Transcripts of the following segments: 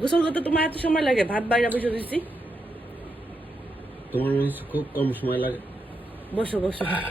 গোসল করতে তোমার এত সময় লাগে? ভাত বাইরে বসে দিচ্ছি তোমার মনে হচ্ছে খুব কম সময় লাগে। বসো বসো। হ্যাঁ?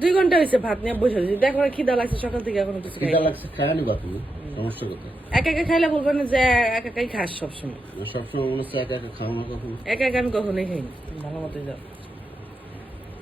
দুই ঘণ্টা হয়েছে ভাত নিয়ে বসে দিচ্ছি দেখো খিদা লাগছে সকাল থেকে এখনও কিছু খিদা লাগছে খায় নিবা তুমি? সমস্যা কোথায়? একা একা খাইলে বলবে না যে একা একাই খাস সবসময়। সবসময় মনে হচ্ছে একা একা খাও না কখনো। একা একা আমি কখনোই খাইনি। ভালো মতোই যাও।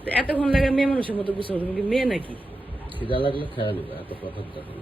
তো এতক্ষণ লাগে মেয়ে মানুষের মতো গোসল তুমি কি মেয়ে নাকি? খিদা লাগলে খায় নিবা এত কথার দরকার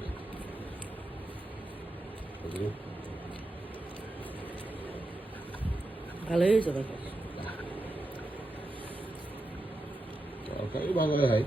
ভালোই হয়েছে দেখো। তরকারি ভালোই হয়।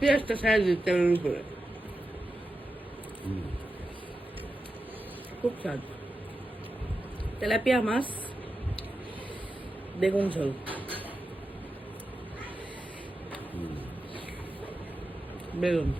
পেঁয়াজটা সাইজ দিতে তেলের উপরে। খুব স্বাদ। তেলাপিয়া মাছ বেগুন ঝোল। বেগুন।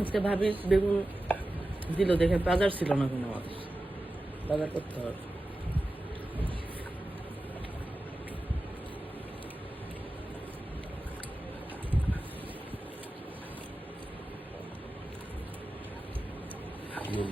আজকে ভাবি বেগুন দিল দেখে বাজার ছিল না কোনো আমাদের বাজার করতে হবে।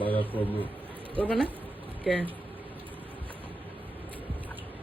বাজার করব। করবে না? কে?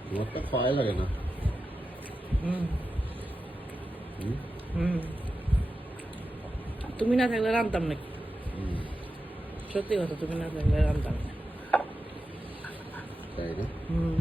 আমার তো খাওয়াই লাগে না। হুম? হুম? তুমি না থাকলে রান্তাম নাকি? সত্যি কথা তুমি না থাকলে রান্তাম না। তাই না? হুম।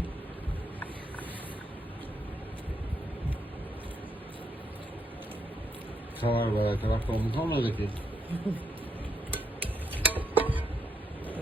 খাওয়ার বেলা খাওয়া কম খাও না দেখি।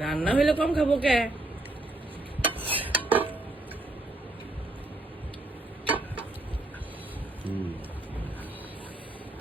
রান্না হইলে কম খাব কে?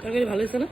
তরকারি ভালো হয়েছে না?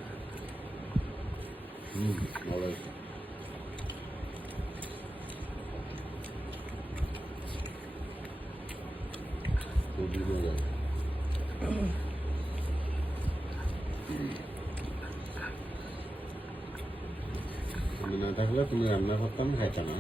হুম ভালো হয়েছে। খুবই মজা তুমি না থাকলে তুমি রান্না করতাম খাইতে না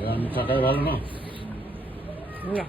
রান্না থাকাই ভালো না না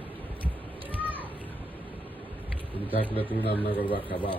তুমি থাকলে তুমি রান্না করবা খাবা।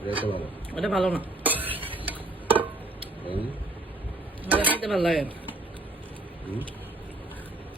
এটাই তো ভালো। ওটা ভালো না? খাইতে ভালো লাগে না।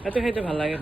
এত খাইতে ভালো লাগে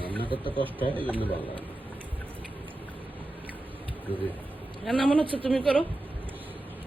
রান্না করতে কষ্ট হয় এই জন্য ভালো লাগে রান্না মনে হচ্ছে তুমি করো?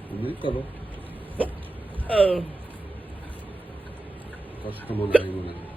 তুমি করো। কষ্ট মনে হয় মনে হয়।